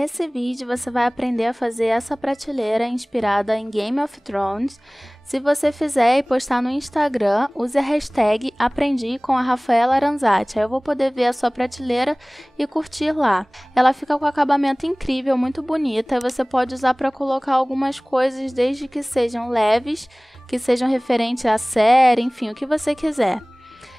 Nesse vídeo você vai aprender a fazer essa prateleira inspirada em Game of Thrones. Se você fizer e postar no Instagram, use a hashtag Aprendi com a Rafaela Aranzati. Aí eu vou poder ver a sua prateleira e curtir lá. Ela fica com acabamento incrível, muito bonita, você pode usar para colocar algumas coisas desde que sejam leves, que sejam referentes à série, enfim, o que você quiser.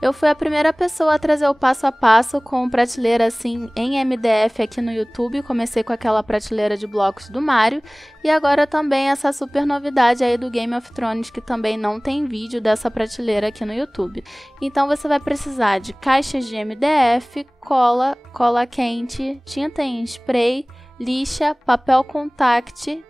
Eu fui a primeira pessoa a trazer o passo a passo com prateleira assim em MDF aqui no YouTube. Comecei com aquela prateleira de blocos do Mario e agora também essa super novidade aí do Game of Thrones que também não tem vídeo dessa prateleira aqui no YouTube. Então você vai precisar de caixas de MDF, cola, cola quente, tinta em spray, lixa, papel contact,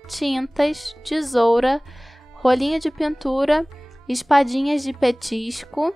tintas, tesoura, rolinha de pintura, espadinhas de petisco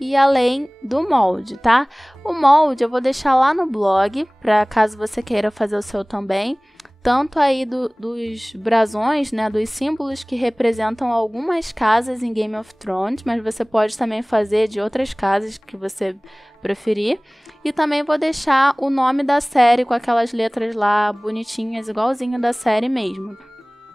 e além do molde, tá? O molde eu vou deixar lá no blog, para caso você queira fazer o seu também. Tanto aí do, dos brasões, né, dos símbolos que representam algumas casas em Game of Thrones, mas você pode também fazer de outras casas que você preferir. E também vou deixar o nome da série com aquelas letras lá bonitinhas, igualzinho da série mesmo.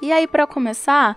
E aí, para começar,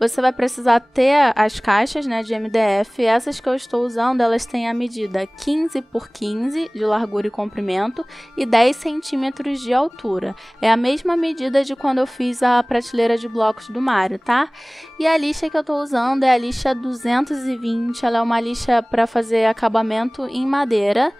você vai precisar ter as caixas né, de MDF. Essas que eu estou usando, elas têm a medida 15 por 15 de largura e comprimento e 10 centímetros de altura. É a mesma medida de quando eu fiz a prateleira de blocos do Mario, tá? E a lixa que eu estou usando é a lixa 220. Ela é uma lixa para fazer acabamento em madeira.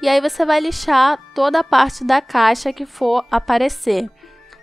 E aí você vai lixar toda a parte da caixa que for aparecer.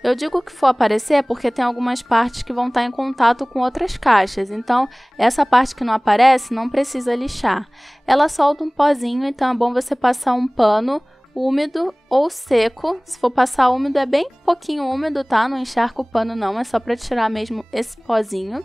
Eu digo que for aparecer porque tem algumas partes que vão estar em contato com outras caixas, então essa parte que não aparece não precisa lixar. Ela solta um pozinho, então é bom você passar um pano úmido ou seco. Se for passar úmido, é bem pouquinho úmido, tá? Não encharca o pano não, é só para tirar mesmo esse pozinho.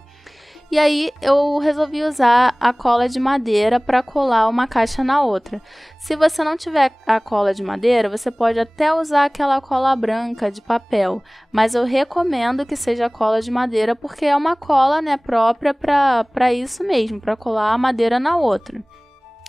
E aí eu resolvi usar a cola de madeira para colar uma caixa na outra. Se você não tiver a cola de madeira, você pode até usar aquela cola branca de papel, mas eu recomendo que seja cola de madeira porque é uma cola né, própria para isso mesmo, para colar a madeira na outra.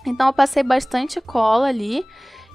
Então eu passei bastante cola ali,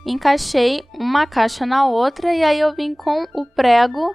encaixei uma caixa na outra e aí eu vim com o prego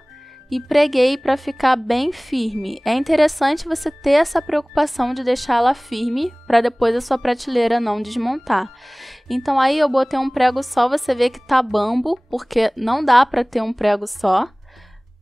e preguei para ficar bem firme. É interessante você ter essa preocupação de deixá-la firme para depois a sua prateleira não desmontar. Então aí eu botei um prego só, você vê que tá bambo, porque não dá para ter um prego só.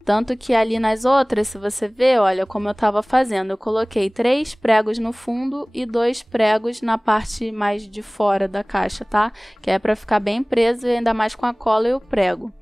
Tanto que ali nas outras, se você ver, olha como eu estava fazendo, eu coloquei três pregos no fundo e dois pregos na parte mais de fora da caixa, tá? Que é para ficar bem preso e ainda mais com a cola e o prego.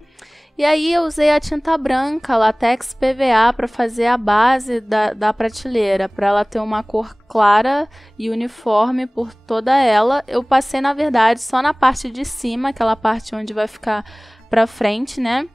E aí eu usei a tinta branca, latex PVA, para fazer a base da, da prateleira, para ela ter uma cor clara e uniforme por toda ela. Eu passei, na verdade, só na parte de cima, aquela parte onde vai ficar para frente, né?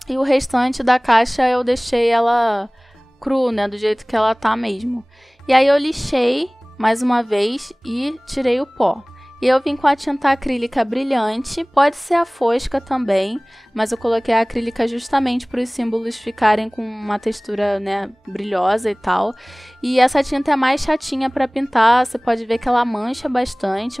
E o restante da caixa eu deixei ela cru, né? Do jeito que ela tá mesmo. E aí eu lixei mais uma vez e tirei o pó. E eu vim com a tinta acrílica brilhante, pode ser a fosca também, mas eu coloquei a acrílica justamente para os símbolos ficarem com uma textura né, brilhosa e tal. E essa tinta é mais chatinha para pintar, você pode ver que ela mancha bastante,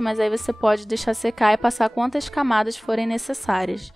mas aí você pode deixar secar e passar quantas camadas forem necessárias.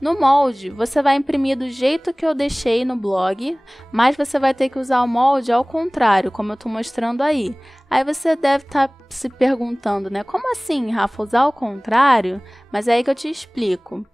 No molde, você vai imprimir do jeito que eu deixei no blog, mas você vai ter que usar o molde ao contrário, como eu estou mostrando aí. Aí você deve estar tá se perguntando, né? Como assim, Rafa, usar ao contrário? Mas é aí que eu te explico.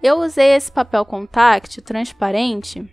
Eu usei esse papel contact transparente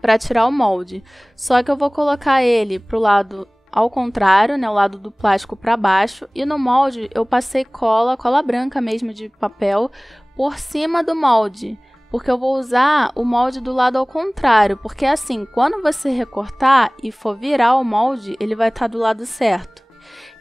para tirar o molde, só que eu vou colocar ele para o lado ao contrário, né, o lado do plástico para baixo, e no molde eu passei cola, cola branca mesmo de papel, por cima do molde, porque eu vou usar o molde do lado ao contrário, porque assim, quando você recortar e for virar o molde, ele vai estar tá do lado certo.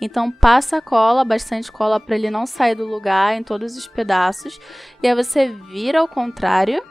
Então passa a cola, bastante cola para ele não sair do lugar em todos os pedaços, e aí você vira ao contrário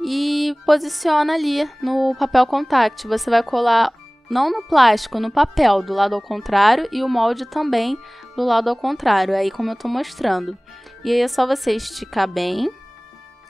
e posiciona ali no papel contact. Você vai colar não no plástico, no papel, do lado ao contrário, e o molde também do lado ao contrário, aí como eu estou mostrando. E aí é só você esticar bem,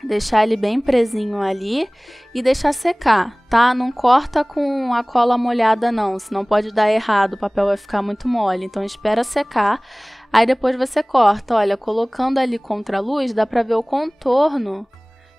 deixar ele bem presinho ali e deixar secar, tá? Não corta com a cola molhada não, senão pode dar errado, o papel vai ficar muito mole. Então espera secar, aí depois você corta. Olha, colocando ali contra a luz, dá pra ver o contorno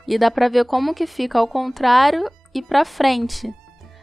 e dá pra ver como que fica ao contrário e pra frente.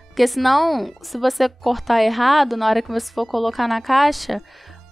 Porque senão, se você cortar errado, na hora que você for colocar na caixa,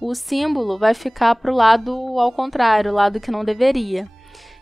o símbolo vai ficar pro lado ao contrário, o lado que não deveria.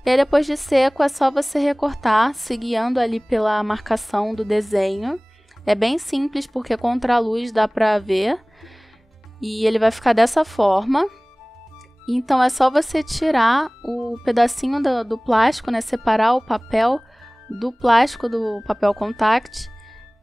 E aí, depois de seco, é só você recortar, se guiando ali pela marcação do desenho. É bem simples, porque contra a luz dá pra ver. E ele vai ficar dessa forma. Então é só você tirar o pedacinho do, do plástico, né? Separar o papel do plástico do papel contact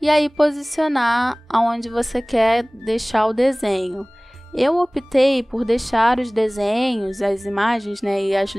e aí posicionar aonde você quer deixar o desenho. Eu optei por deixar os desenhos, as imagens né, e as,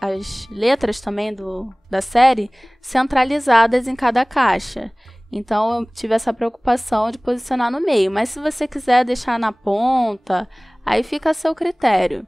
as letras também do, da série centralizadas em cada caixa. Então eu tive essa preocupação de posicionar no meio. Mas se você quiser deixar na ponta, aí fica a seu critério.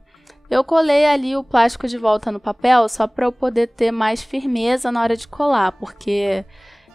Eu colei ali o plástico de volta no papel só para eu poder ter mais firmeza na hora de colar, porque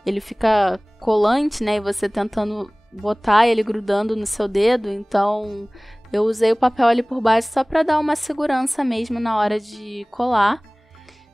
ele fica colante, né? E você tentando botar ele grudando no seu dedo, então eu usei o papel ali por baixo só para dar uma segurança mesmo na hora de colar.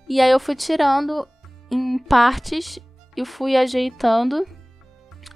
E aí eu fui tirando em partes e fui ajeitando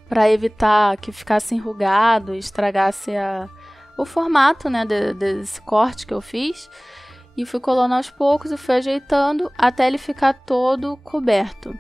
para evitar que ficasse enrugado, estragasse a, o formato né, de, desse corte que eu fiz e fui colando aos poucos e fui ajeitando até ele ficar todo coberto,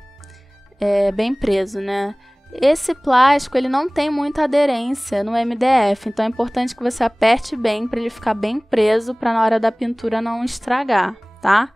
é, bem preso, né? Esse plástico ele não tem muita aderência no MDF, então é importante que você aperte bem para ele ficar bem preso para na hora da pintura não estragar, tá?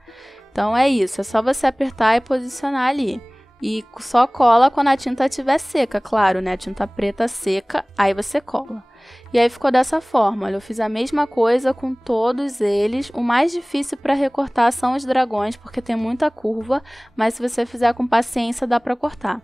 Então é isso, é só você apertar e posicionar ali. E só cola quando a tinta estiver seca, claro, né? A tinta preta seca, aí você cola. E aí ficou dessa forma, olha, eu fiz a mesma coisa com todos eles. O mais difícil para recortar são os dragões, porque tem muita curva, mas se você fizer com paciência dá para cortar.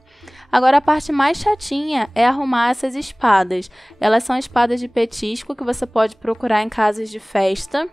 Agora a parte mais chatinha é arrumar essas espadas. Elas são espadas de petisco que você pode procurar em casas de festa.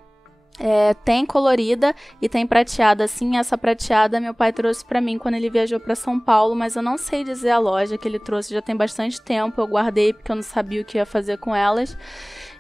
É, tem colorida e tem prateada assim. Essa prateada meu pai trouxe para mim quando ele viajou para São Paulo, mas eu não sei dizer a loja que ele trouxe já tem bastante tempo. Eu guardei porque eu não sabia o que ia fazer com elas.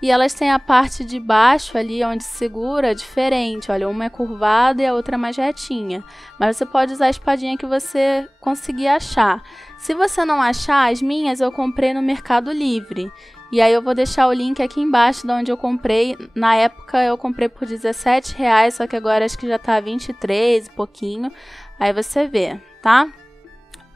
E elas têm a parte de baixo ali onde segura diferente. Olha, uma é curvada e a outra é mais retinha. Mas você pode usar a espadinha que você conseguir achar. Se você não achar, as minhas eu comprei no Mercado Livre. E aí eu vou deixar o link aqui embaixo de onde eu comprei. Na época eu comprei por 17 reais, só que agora acho que já tá 23 e pouquinho. Aí você vê, tá?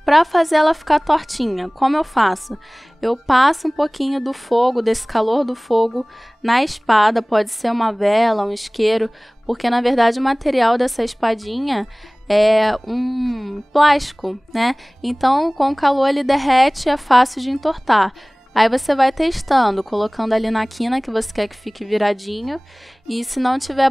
Para fazer ela ficar tortinha, como eu faço? Eu passo um pouquinho do fogo, desse calor do fogo, na espada. Pode ser uma vela, um isqueiro, porque na verdade o material dessa espadinha é um plástico, né? Então com o calor ele derrete é fácil de entortar. Aí você vai testando, colocando ali na quina que você quer que fique viradinho. E se não tiver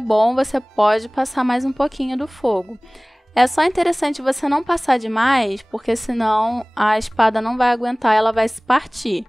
bom, você pode passar mais um pouquinho do fogo. É só interessante você não passar demais, porque senão a espada não vai aguentar, ela vai se partir.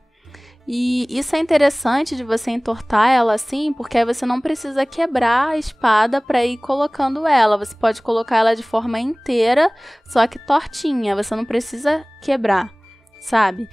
E isso é interessante de você entortar ela assim, porque aí você não precisa quebrar a espada para ir colocando ela. Você pode colocar ela de forma inteira, só que tortinha. Você não precisa quebrar, sabe?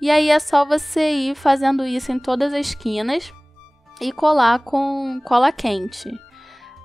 E aí é só você ir fazendo isso em todas as esquinas e colar com cola quente.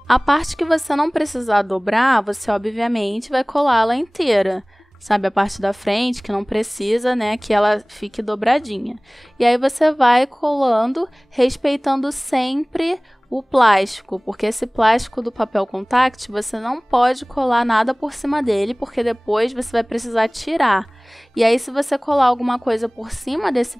A parte que você não precisar dobrar, você obviamente vai colá-la inteira. Sabe a parte da frente que não precisa, né, que ela fique dobradinha. E aí você vai colando, respeitando sempre o plástico, porque esse plástico do papel contact você não pode colar nada por cima dele, porque depois você vai precisar tirar. E aí, se você colar alguma coisa por cima desse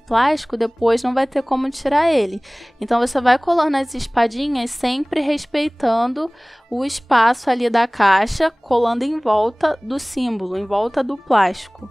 plástico, depois não vai ter como tirar ele. Então, você vai colando as espadinhas sempre respeitando o espaço ali da caixa, colando em volta do símbolo, em volta do plástico.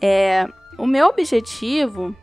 É, o meu objetivo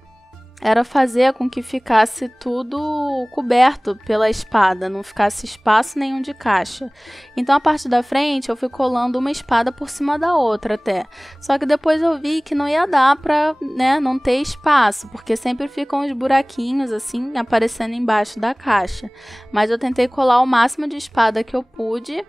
era fazer com que ficasse tudo coberto pela espada, não ficasse espaço nenhum de caixa. Então a parte da frente eu fui colando uma espada por cima da outra até. Só que depois eu vi que não ia dar pra, né, não ter espaço, porque sempre ficam os buraquinhos assim aparecendo embaixo da caixa. Mas eu tentei colar o máximo de espada que eu pude.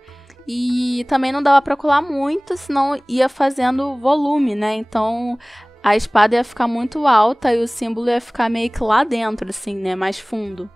E também não dava para colar muito, senão ia fazendo volume, né? Então a espada ia ficar muito alta e o símbolo ia ficar meio que lá dentro, assim, né? Mais fundo.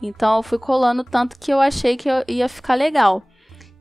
Então eu fui colando tanto que eu achei que ia ficar legal.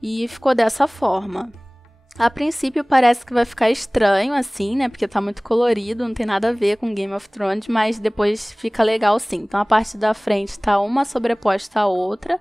E ficou dessa forma. A princípio parece que vai ficar estranho assim, né? Porque tá muito colorido, não tem nada a ver com Game of Thrones, mas depois fica legal sim. Então a parte da frente tá uma sobreposta à outra.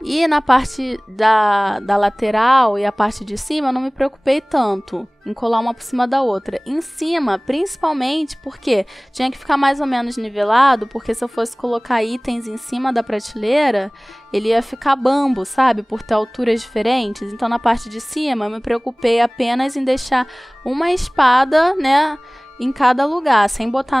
E na parte da, da lateral e a parte de cima, eu não me preocupei tanto em colar uma por cima da outra. Em cima, principalmente porque tinha que ficar mais ou menos nivelado, porque se eu fosse colocar itens em cima da prateleira, ele ia ficar bambo, sabe? Por ter alturas diferentes. Então na parte de cima, eu me preocupei apenas em deixar uma espada, né, em cada lugar, sem botar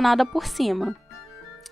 nada por cima.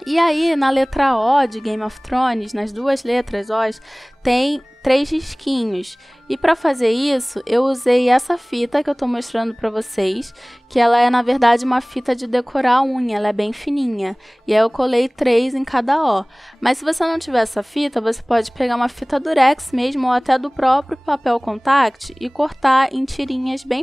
E aí, na letra O de Game of Thrones, nas duas letras O, tem três risquinhos. E para fazer isso, eu usei essa fita que eu estou mostrando para vocês, que ela é na verdade uma fita de decorar a unha, ela é bem fininha. E aí eu colei três em cada O. Mas se você não tiver essa fita, você pode pegar uma fita durex mesmo ou até do próprio papel contact e cortar em tirinhas bem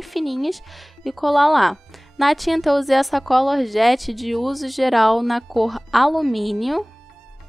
fininhas e colar lá. Na tinta eu usei essa Color Jet de uso geral na cor alumínio,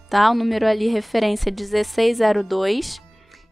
tá? O número ali referência 1602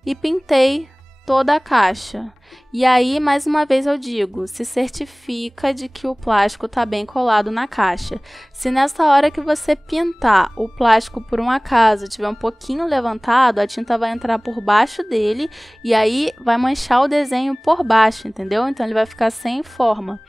e pintei toda a caixa. E aí, mais uma vez eu digo, se certifica de que o plástico está bem colado na caixa. Se nessa hora que você pintar o plástico por um acaso tiver um pouquinho levantado, a tinta vai entrar por baixo dele e aí vai manchar o desenho por baixo, entendeu? Então ele vai ficar sem forma.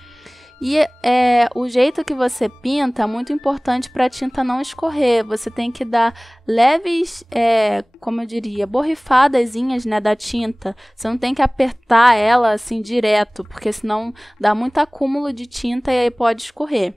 E é, o jeito que você pinta é muito importante para a tinta não escorrer. Você tem que dar leves, é, como eu diria, borrifadazinhas né, da tinta. Você não tem que apertar ela assim direto, porque senão dá muito acúmulo de tinta e aí pode escorrer.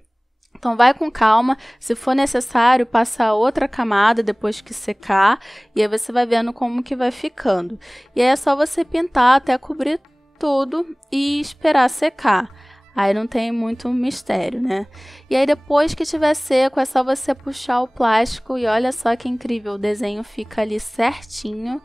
Então vai com calma, se for necessário, passa outra camada depois que secar, e aí você vai vendo como que vai ficando. E aí é só você pintar até cobrir tudo e esperar secar. Aí não tem muito mistério, né? E aí depois que tiver seco, é só você puxar o plástico e olha só que incrível, o desenho fica ali certinho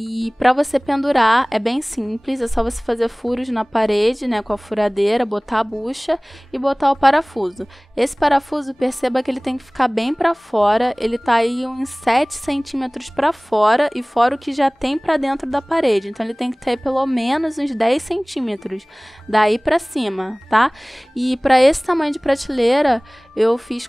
e para você pendurar é bem simples, é só você fazer furos na parede, né, com a furadeira, botar a bucha e botar o parafuso. Esse parafuso, perceba que ele tem que ficar bem para fora, ele tá aí uns 7 centímetros para fora e fora o que já tem para dentro da parede. Então ele tem que ter pelo menos uns 10 centímetros daí para cima, tá? E para esse tamanho de prateleira, eu fiz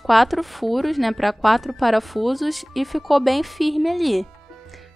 quatro furos, né, para quatro parafusos e ficou bem firme ali.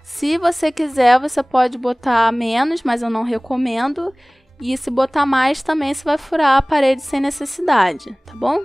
Se você quiser, você pode botar menos, mas eu não recomendo. E se botar mais, também você vai furar a parede sem necessidade, tá bom?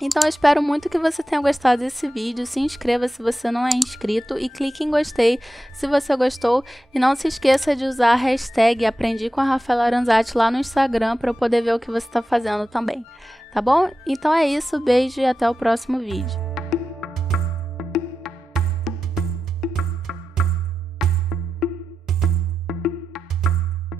Então eu espero muito que você tenha gostado desse vídeo. Se inscreva se você não é inscrito e clique em gostei se você gostou. E não se esqueça de usar a hashtag Aprendi com a Rafaela Aranzati lá no Instagram para eu poder ver o que você está fazendo também. Tá bom? Então é isso, beijo e até o próximo vídeo.